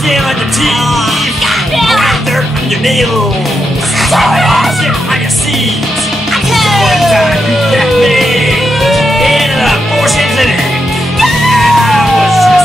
skin on your teeth, oh, yeah. dirt on your nails, shit on your seeds. One time you got me in an. I was just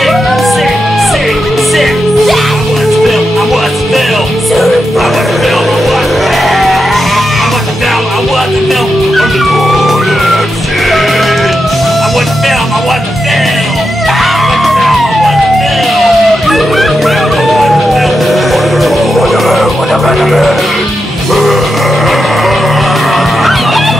sick, sick, sick, sick. I was I was I was I was.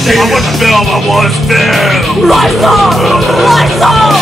I was film, I was film. Lysol! Lysol!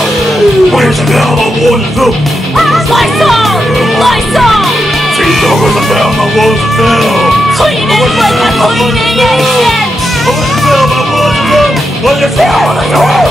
Where's the film? I was film. Lysol! Lysol! See, there was a film, I was film. Clean it like a cleaning agent! I was film, I was film. What is film?